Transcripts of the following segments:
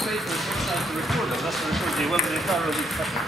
space for the to record them. That's the record. They went the entire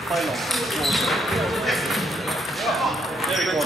final. There you go.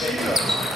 Did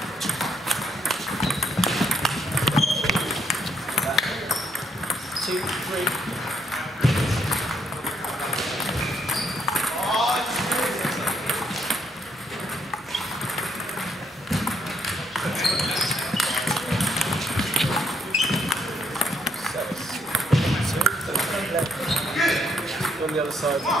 So.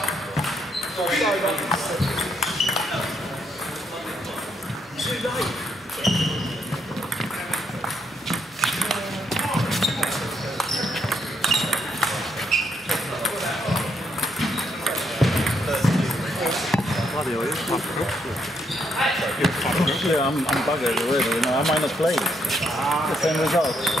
I'm, I'm buggered already, you know, I might not play. The same result.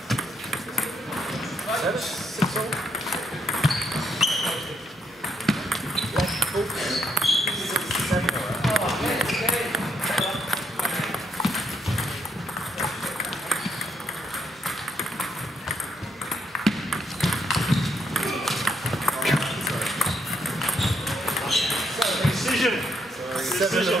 Precision. Precision.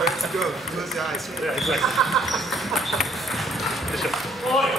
Let's go. Close your eyes. Yeah, exactly.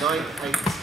Nine, eight,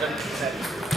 7%.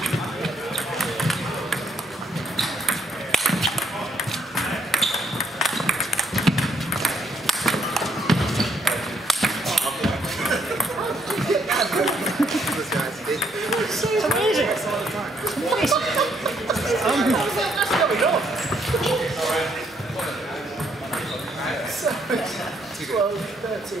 12, 13,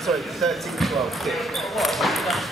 sorry, 13, 12, 15.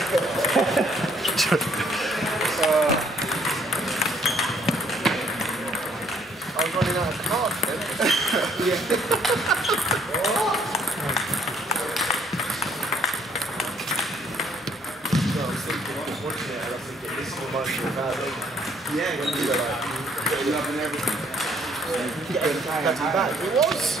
Back. It was.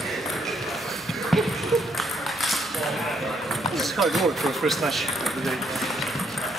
Work for first match of the day.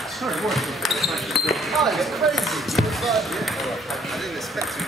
It's. Oh, it's crazy. I didn't expect to.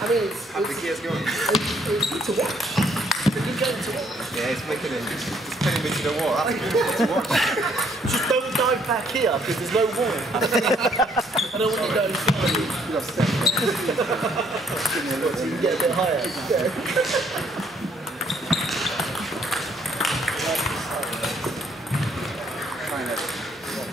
I mean, it's, Have the going. it's, good to watch. It's good to watch. Yeah, it's making it. It's pinning me to the wall. That's good to watch. Just don't dive back here because there's no wall. I don't want you going flying. So you get a bit higher.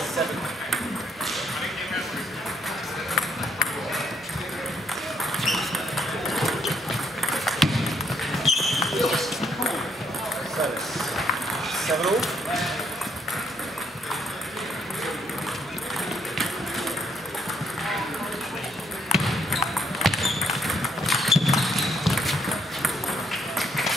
Seven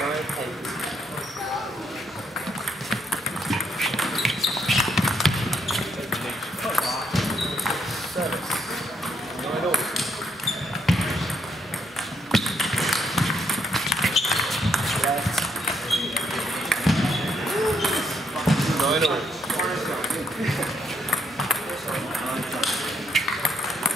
Nine, eight.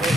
This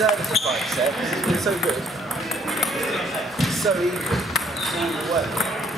a spike set. It's been so good. So even. Either way.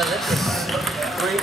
Yeah, great.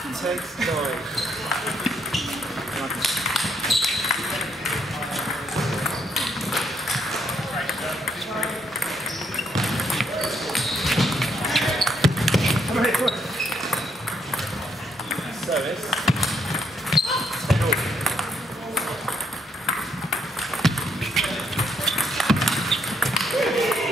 Take nine.